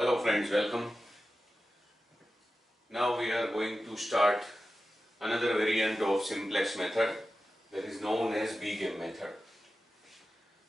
Hello friends, welcome. Now we are going to start another variant of simplex method that is known as Big M method.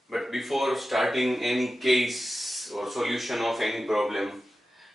But before starting any case or solution of any problem,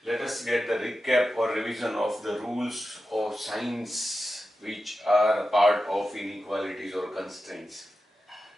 let us get the recap or revision of the rules of signs which are a part of inequalities or constraints.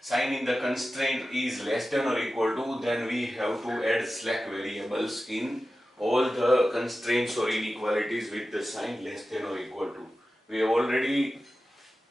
Sign in the constraint is less than or equal to, then we have to add slack variables in all the constraints or inequalities with the sign less than or equal to. We have already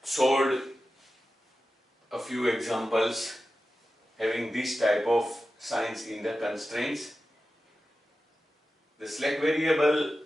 solved a few examples having this type of signs in the constraints. The slack variable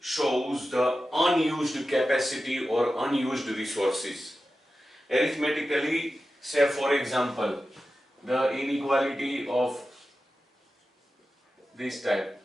shows the unused capacity or unused resources. Arithmetically, say for example, the inequality of this type.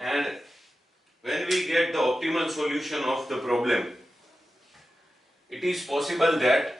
And when we get the optimal solution of the problem, it is possible that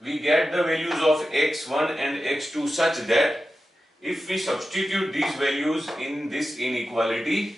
we get the values of x1 and x2 such that if we substitute these values in this inequality,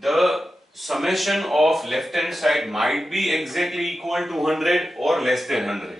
the summation of left hand side might be exactly equal to 100 or less than 100.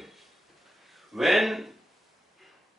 When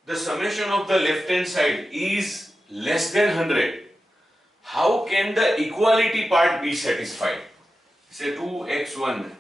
the summation of the left hand side is less than 100, how can the equality part be satisfied? Say 2x1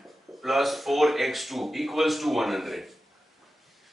plus 4x2 equals to 100.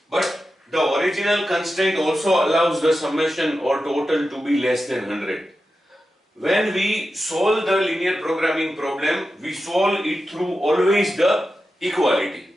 But the original constraint also allows the summation or total to be less than 100. When we solve the linear programming problem, we solve it through always the equality.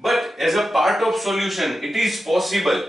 But as a part of solution, it is possible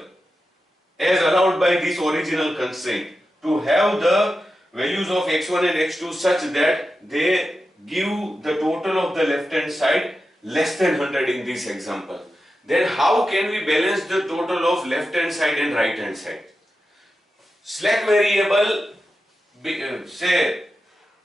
as allowed by this original constraint to have the values of x1 and x2 such that they give the total of the left hand side less than 100 in this example. Then how can we balance the total of left hand side and right hand side? Slack variable uh, say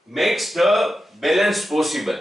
makes the balance possible.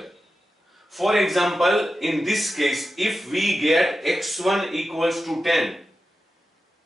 For example, in this case, if we get x1 equals to 10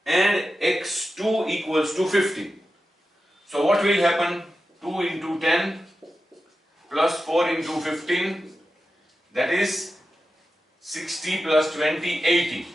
and x2 equals to 50. So what will happen? 2 into 10 plus 4 into 15 that is 60 plus 20 80.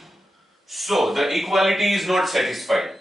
So the equality is not satisfied.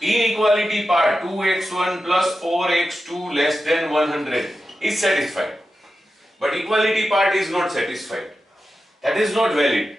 Inequality part 2x1 plus 4x2 less than 100 is satisfied. But equality part is not satisfied. That is not valid.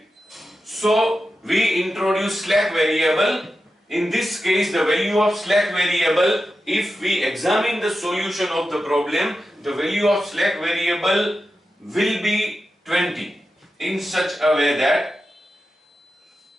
So we introduce slack variable. In this case the value of slack variable if we examine the solution of the problem the value of slack variable will be 20 in such a way that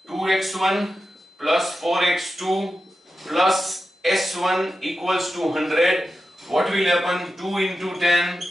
2x1 plus 4x2 plus s1 equals to 100 what will happen 2 into 10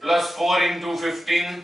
plus 4 into 15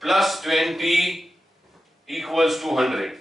plus 20 equals 200.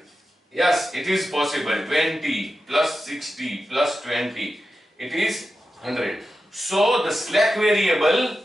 yes it is possible 20 plus 60 plus 20 it is 100 so the slack variable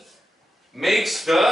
makes the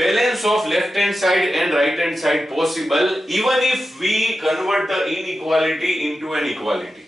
balance of left hand side and right hand side possible even if we convert the inequality into an equality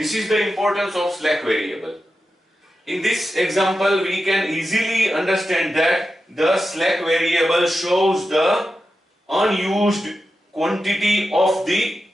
this is the importance of slack variable. In this example, we can easily understand that the slack variable shows the unused quantity of the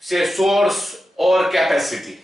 say source or capacity.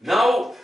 Now,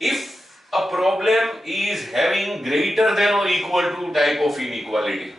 if a problem is having greater than or equal to type of inequality,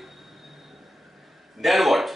then what?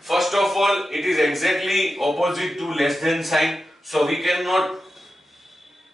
First of all, it is exactly opposite to less than sign so we cannot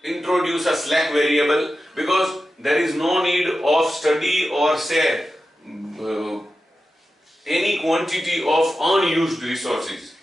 introduce a slack variable because there is no need of study or say uh, any quantity of unused resources.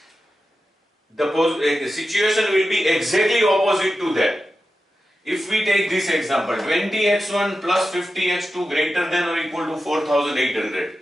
The, uh, situation will be exactly opposite to that. If we take this example, 20x1 plus 50x2 greater than or equal to 4800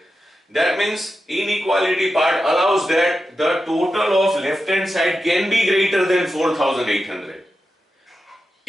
that means inequality part allows that the total of left hand side can be greater than 4800.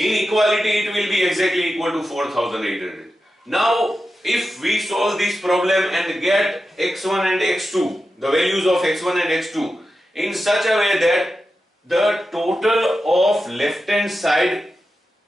Inequality it will be exactly equal to 4800. Now if we solve this problem and get x1 and x2, the values of x1 and x2 in such a way that the total of left hand side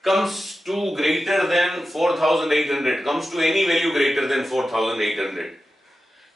comes to greater than 4800, comes to any value greater than 4800,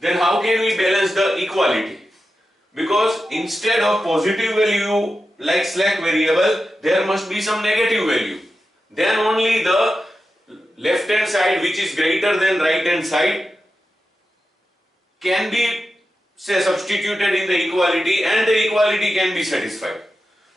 then how can we balance the equality? Because instead of positive value like slack variable, there must be some negative value. Then only the left hand side which is greater than right hand side can be say substituted in the equality and the equality can be satisfied.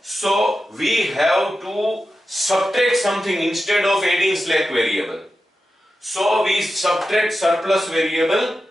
So we have to subtract something instead of adding slack variable. So we subtract surplus variable.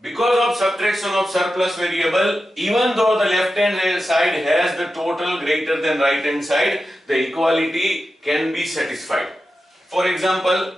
Because of subtraction of surplus variable, even though the left hand side has the total greater than right hand side, the equality can be satisfied. For example,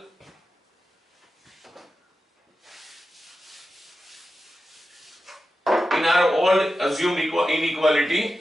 in our old assumed inequality,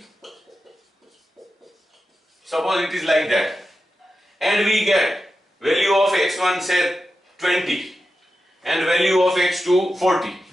suppose it is like that, and we get value of x1 say 20 and value of x2 40.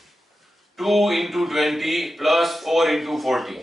2 into 20 plus 4 into 40.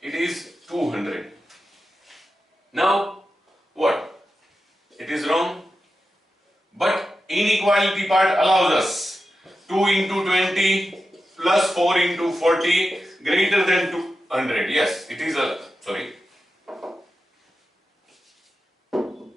It is 200. Now, what? It is wrong. But inequality part allows us 2 into 20 plus 4 into 40 greater than 200. Yes, it is a, sorry,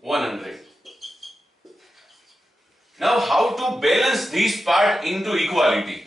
100. Now, how to balance this part into equality?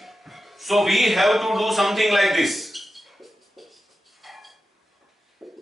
So, we have to do something like this.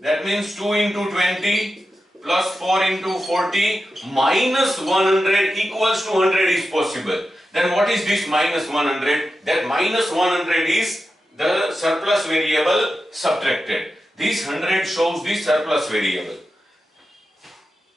That means 2 into 20 plus 4 into 40 minus 100 equals to 100 is possible. Then what is this minus 100? That minus 100 is the surplus variable subtracted. This 100 shows the surplus variable.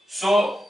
So,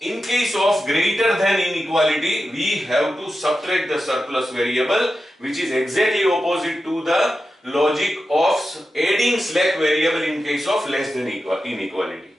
in case of greater than inequality, we have to subtract the surplus variable which is exactly opposite to the logic of adding slack variable in case of less than equal inequality.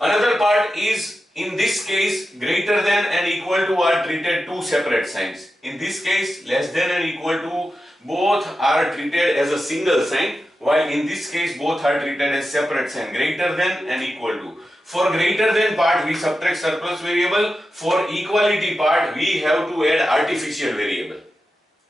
Another part is in this case greater than and equal to are treated two separate signs. In this case less than and equal to both are treated as a single sign while in this case both are treated as separate sign greater than and equal to. For greater than part we subtract surplus variable. For equality part we have to add artificial variable.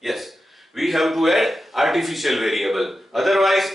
Yes, we have to add artificial variable. Otherwise,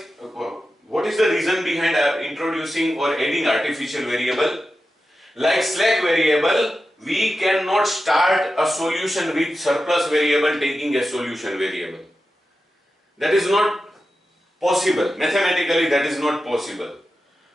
what is the reason behind uh, introducing or adding artificial variable? Like slack variable, we cannot start a solution with surplus variable taking a solution variable. That is not possible. Mathematically, that is not possible.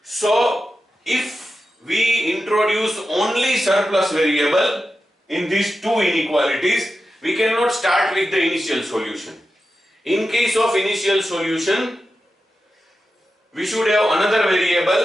So, if we introduce only surplus variable in these two inequalities, we cannot start with the initial solution. In case of initial solution, we should have another variable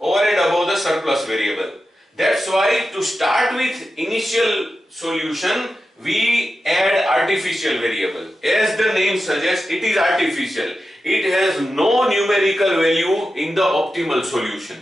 over and above the surplus variable. That's why to start with initial solution, we add artificial variable. As the name suggests, it is artificial. It has no numerical value in the optimal solution.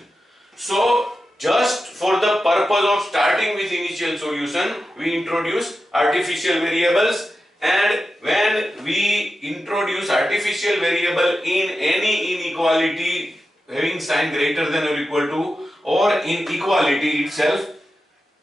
So, just for the purpose of starting with initial solution, we introduce artificial variables. And when we introduce artificial variable in any inequality having sign greater than or equal to or in equality itself,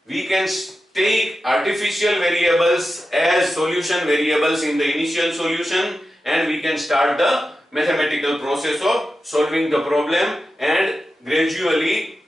we can take artificial variables as solution variables in the initial solution and we can start the mathematical process of solving the problem and gradually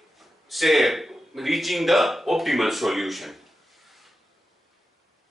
say reaching the optimal solution.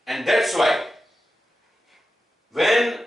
And that's why when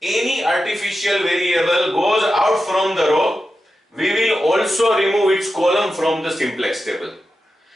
any artificial variable goes out from the row, we will also remove its column from the simplex table.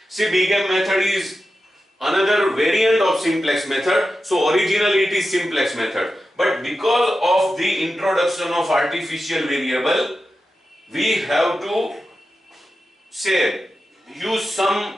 See, Big M method is another variant of simplex method. So originally it is simplex method. But because of the introduction of artificial variable, we have to say use some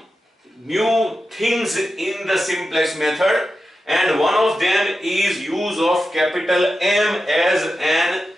new things in the simplex method and one of them is use of capital M as an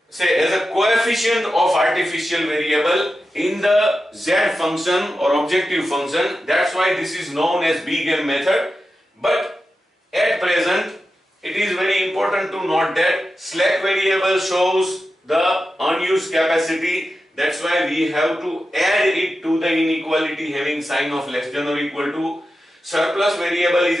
say as a coefficient of artificial variable in the z function or objective function that's why this is known as Big M method but at present it is very important to note that slack variable shows the unused capacity. That's why we have to add it to the inequality having sign of less than or equal to. Surplus variable is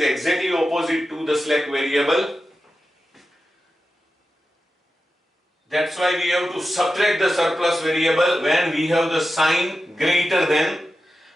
exactly opposite to the slack variable. That's why we have to subtract the surplus variable when we have the sign greater than.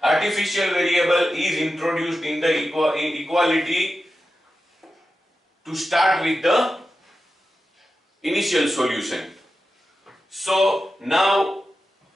Artificial variable is introduced in the equality to start with the initial solution. So now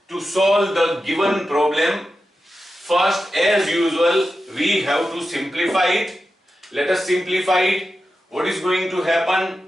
to solve the given problem, first as usual we have to simplify it. Let us simplify it. What is going to happen?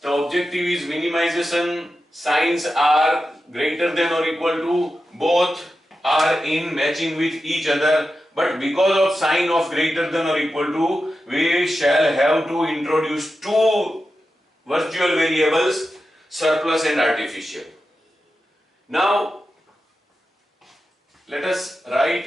The objective is minimization. Signs are greater than or equal to. Both are in matching with each other. But because of sign of greater than or equal to, we shall have to introduce two virtual variables, surplus and artificial. Now, let us write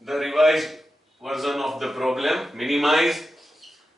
the revised version of the problem. Minimize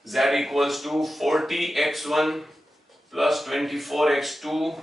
z equals to 40x1 plus 24x2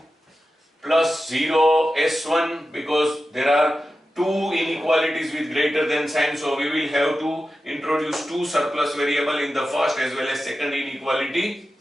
plus 0 s1 because there are two inequalities with greater than sign so we will have to introduce two surplus variable in the first as well as second inequality.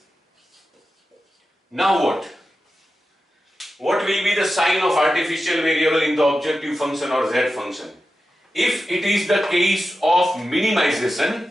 Now what? What will be the sign of artificial variable in the objective function or z function? If it is the case of minimization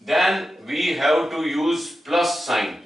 then we have to use plus sign.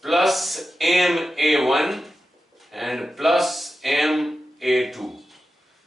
Plus ma1 and plus ma2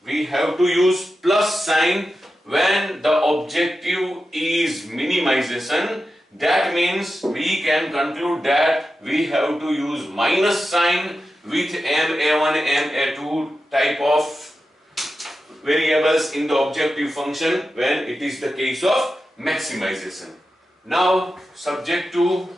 we have to use plus sign when the objective is minimization. That means we can conclude that we have to use minus sign with ma1 ma2 type of variables in the objective function when it is the case of maximization. Now subject to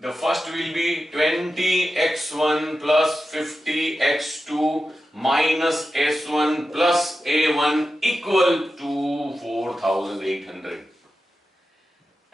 the first will be 20x1 plus 50x2 minus s1 plus a1 equal to 4800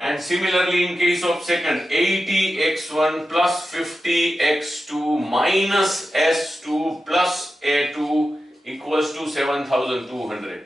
and similarly in case of second 80x1 plus 50x2 minus s2 plus a2 equals to 7200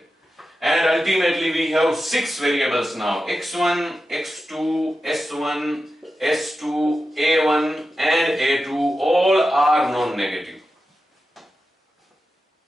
and ultimately we have six variables now. X1 x2 s1 s2 a1 and a2 all are non-negative.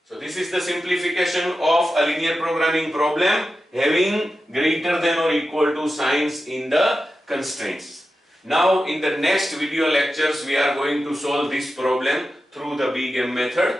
So this is the simplification of a linear programming problem having greater than or equal to signs in the constraints. Now in the next video lectures we are going to solve this problem through the big M method.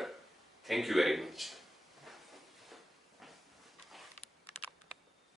Thank you very much